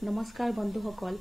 নমস্কাৰ বন্ধুসকল।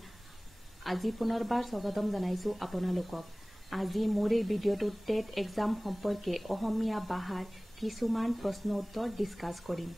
আজি পুনৰবাৰ স্বাগতম জনাইছো আপোনালোকক। আজি মোৰ এই ভিডিঅ'টোত টেট এক্সাম সম্পৰ্কে অসমীয়া ভাষাৰ কিছুমান প্ৰশ্ন উত্তৰ ডিছকাছ কৰিম।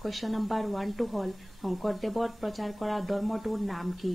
কুৱেশ্যন নম্বৰ ওৱানটো হ'ল শংকৰদেৱৰ প্ৰচাৰ কৰা ধৰ্মটোৰ নাম কি?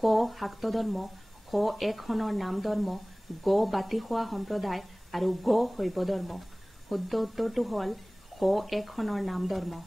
ক শাক্ত ধৰ্ম খ একশনৰ নাম ধৰ্ম গ বাতি খোৱা সম্প্ৰদায় আৰু গ শৈৱ ধৰ্ম শুদ্ধ উত্তৰটো হ'ল খ একশনৰ নাম ধৰ্ম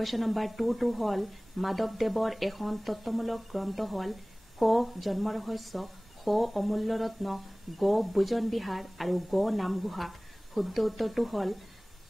কুৱেশ্যন নম্বৰ টুটো হ'ল মাধৱদেৱৰ এখন তত্ত্বমূলক গ্ৰন্থ হ'ল ক জন্ম ৰহস্য খ অমূল্য ৰত্ন গ বুজন বিহাৰ আৰু গ নামগুহা শুদ্ধ উত্তৰটো হ'ল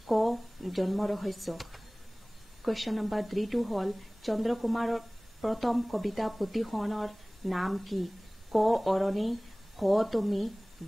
ক জন্ম ৰহস্য। কুৱেশ্যন নম্বৰ থ্ৰীটো হ'ল চন্দ্ৰকুমাৰৰ প্ৰথম কবিতা পুথিখনৰ নাম কি? ক অৰণী খ তুমি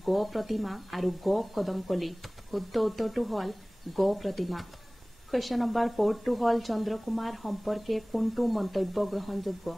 গ প্ৰতিমা আৰু গ কদমকলি। শুদ্ধ উত্তৰটো হ'ল গ প্ৰতিমা। কুৱেশ্যন নম্বৰ ফ'ৰটো হ'ল চন্দ্ৰকুমাৰ সম্পৰ্কে কোনটো মন্তব্য গ্ৰহণযোগ্য?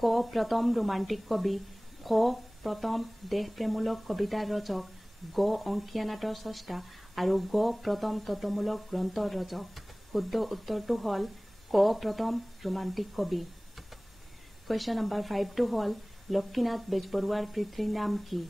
ক প্ৰথম ৰোমান্টিক কবি খ প্ৰথম দেশপ্ৰেমূলক কবিতাৰ ৰচক গ অংকীয়া নাটৰ স্ৰষ্টা আৰু গ প্ৰথম তত্ত্বমূলক গ্ৰন্থৰ ৰচক। শুদ্ধ উত্তৰটো হ'ল ক প্ৰথম ৰোমান্টিক কবি। কুৱেশ্যন নম্বৰ ফাইভটো হ'ল লক্ষীনাথ বেজবৰুৱাৰ পিতৃৰ নাম কি?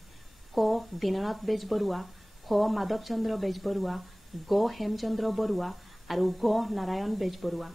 ক দীননাথ বেজবৰুৱা খ মাধৱ চন্দ্ৰ বেজবৰুৱা গ হেমচন্দ্ৰ বৰুৱা আৰু গ নাৰায়ণ বেজবৰুৱা।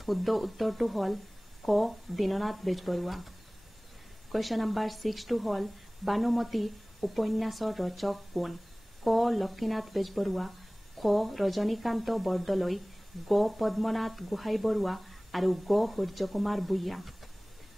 শুদ্ধ উত্তৰটো হ'ল ক দীননাথ বেজবৰুৱা। কুৱেশ্যন নম্বৰ ছিক্সটো হ'ল বানুমতী উপন্যাসৰ ৰচক কোন? ক লক্ষীনাথ বেজবৰুৱা খ ৰজনীকান্ত বৰদলৈ গ পদ্মনাথ গোহাঁই বৰুৱা আৰু গ সূৰ্যকুমাৰ ভূঞা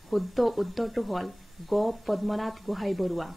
শুদ্ধ উত্তৰটো হ'ল গ পদ্মনাথ গোহাঁই বৰুৱা।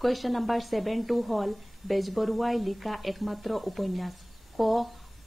কুৱেশ্যন নম্বৰ ছেভেনটো হ'ল বেজবৰুৱাই লিখা একমাত্ৰ উপন্যাস ক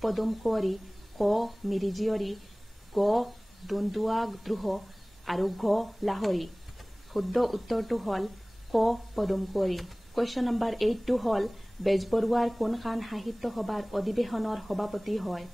পদুম কুঁৱৰী ক মিৰিজীয়ৰী গ দুন্দুৱা দ্ৰোহ আৰু ঘ লাহৰী। শুদ্ধ উত্তৰটো হ'ল ক পদুম কুঁৱৰী কুৱেশ্যন নম্বৰ এইটটো হ'ল বেজবৰুৱাৰ কোনখন সাহিত্য সভাৰ অধিৱেশনৰ সভাপতি হয়?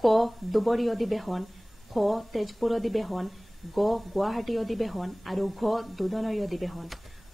ক দুবৰী অধিৱেশন খ তেজপুৰ অধিৱেশন গ গুৱাহাটী অধিৱেশন আৰু ঘ দুধনৈ অধিৱেশন।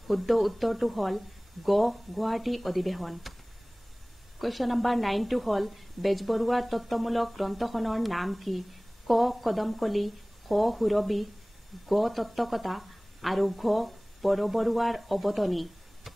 শুদ্ধ উত্তৰটো হ'ল গ গুৱাহাটী অধিৱেশন। কুৱেশ্যন নম্বৰ নাইনটো হ'ল বেজবৰুৱাৰ তত্ত্বমূলক গ্ৰন্থখনৰ নাম কি? ক কদমকলি খ সুৰবি গ তত্ত্বকথা আৰু ঘ বৰবৰুৱাৰ অৱতনী।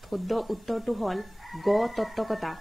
শুদ্ধ উত্তৰটো হ'ল গ তত্ত্বকথা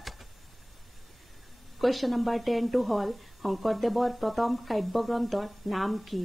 কুৱেশ্যন নম্বৰ টেনটো হ'ল শংকৰদেৱৰ প্ৰথম কাব্যগ্ৰন্থৰ নাম কি?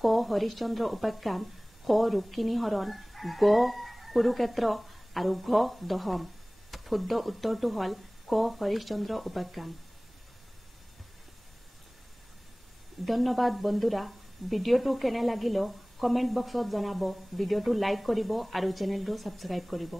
ক হৰিশ্চন্দ্ৰ উপাখ্যান খ ৰুক্মিণী হৰণ গ কুৰুক্ষেত্ৰ আৰু ঘ দহম। শুদ্ধ উত্তৰটো হ'ল ক হরিশচন্দ্র উপাখ্যান। ধন্যবাদ বন্ধুরা ভিডিঅ'টো কেনে লাগিল কমেণ্ট বক্সত জনাব ভিডিঅ'টো লাইক কৰিব আৰু চেনেলটো ছাবস্ক্ৰাইব কৰিব।